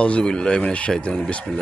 আউজুবিল্লাহ মানে শাহিদান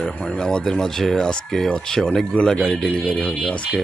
রহমান আমাদের মাঝে আজকে হচ্ছে অনেকগুলো গাড়ি ডেলিভারি হইল আজকে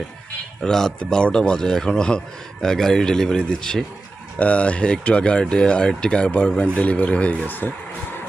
রাত বারোটা বাজে এখনও গাড়ি ডেলিভারি দিচ্ছি। একটু আগে আরেকটি গার্মেন্ট ডেলিভারি হয়ে গেছে।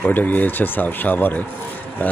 ওইটা গিয়েছে সাভারে।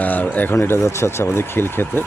আর এখন এটা যাচ্ছে হচ্ছে আমাদের খিল খেতে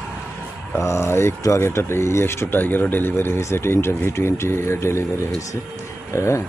একটু আগে একটা এক্সট্রা টাইগারও ডেলিভারি হয়েছে। একটা ইন্টারভিউ টোয়েন্টি ডেলিভারি হয়েছে। হ্যাঁ?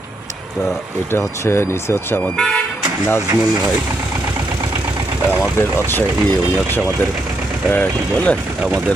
তা এটা হচ্ছে, নিচে হচ্ছে আমাদের নাজমুল ভাই। আমাদের হচ্ছে ইয়ে উনি হচ্ছে আমাদের কী বলে? আমাদের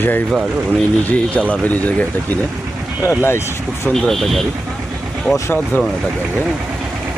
ড্রাইভার উনি নিজেই চালাবে নিজের গাড়িটা কিনে। নাইস খুব সুন্দর একটা গাড়ি। অসাধারণ একটা গাড়ি হ্যাঁ?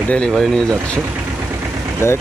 ডেলিভারি নিয়ে যাচ্ছে। দেখ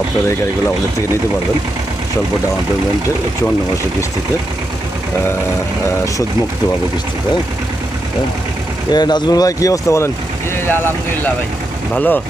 আপনারা এই গাড়িগুলো আমাদের থেকে নিতে পারবেন। স্বল্প ডাউন পেমেন্টে চুয়ান্ন মাসের কিস্তিতে। আহ, সুদমুক্তভাবে কিস্তিতে হ্যাঁ? হ্যাঁ নাজমুল ভাই কী অবস্থা বলেন? আলহামদুলিল্লাহ ভাই। ভালো?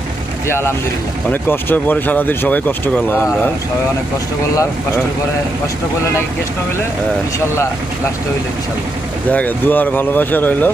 জি আলহামদুলিল্লাহ। অনেক কষ্টের পরে সারাদিন সবাই কষ্ট করলাম আমরা। সবাই অনেক কষ্ট করলাম। কষ্ট করে কষ্ট করলে নাকি কেষ্ট হইলে হ্যাঁ। ইনশাল্লাহ লাস্ট হইলে ইনশাল্লাহ। যাক দুয়ার ভালোবাসা রইল।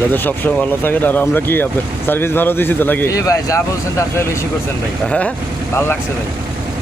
যাতে সবসময় ভালো থাকেন। আর আমরা কি সার্ভিস ভালো দিছি তো নাকি? ভাই যা বলছেন তার থেকে বেশি করছেন ভাই। হ্যাঁ? ভালো লাগছে ভাই।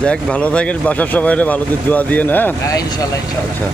যাক ভালো থাকেন বাসার সবাই ভালো দিয়ে দোয়া দিয়ে না হ্যাঁ ইনশাল্লাহ ইনশাল্লাহ। আচ্ছা।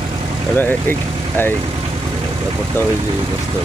এটা এই ব্যাপারটা ওই যে বুঝতে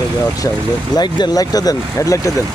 হবে আচ্ছা লাইট দেন লাইটটা দেন হেডলাইটটা দেন।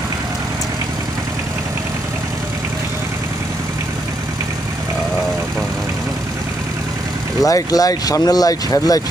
লাইট লাইট সামনের light headlight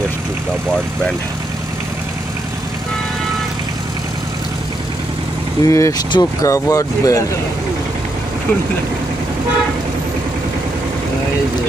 Yes, to compartment. Yes, to. এই যে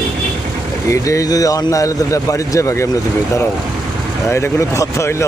এটাই যদি অন না হলে তো বাড়ির যাবে কেমনে তুমি, দাঁড়াও এটা কোনো কথা হইল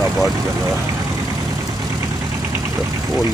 to compartment. The full.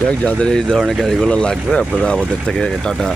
যাক যাদের এই ধরনের গাড়িগুলো লাগবে, আপনারা আমাদের থেকে টাটা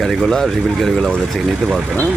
গাড়িগুলো, রিভিল গাড়িগুলো আমাদের থেকে নিতে পারবেন হ্যাঁ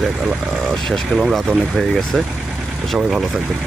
যাক শেষ করলাম, রাত অনেক হয়ে গেছে সবাই ভালো থাকবেন